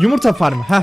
Yumurta farmı. Heh.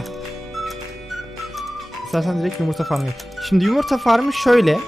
İstersen direkt yumurta farmı yap. Şimdi yumurta farmı şöyle.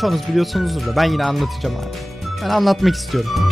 Çoğunuz biliyorsunuzdur da ben yine anlatacağım abi. Ben anlatmak istiyorum.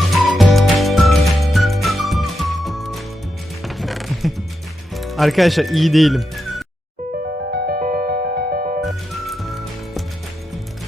Arkadaşlar iyi değilim.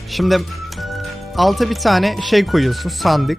Şimdi alta bir tane şey koyuyorsun sandık.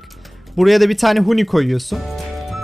Buraya da bir tane huni koyuyorsun.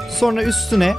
Sonra üstüne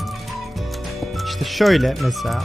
işte şöyle mesela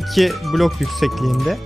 iki blok yüksekliğinde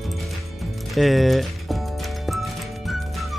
ee,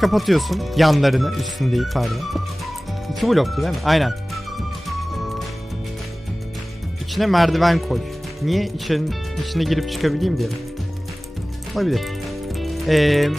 kapatıyorsun yanlarını üstünü değil pardon. İki bloktu değil mi? Aynen. İçine merdiven koy. Niye içine, içine girip çıkabileyim diye. Olabilir. Ee,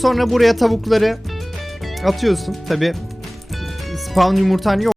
sonra buraya tavukları atıyorsun. Tabi spawn yumurtan yok.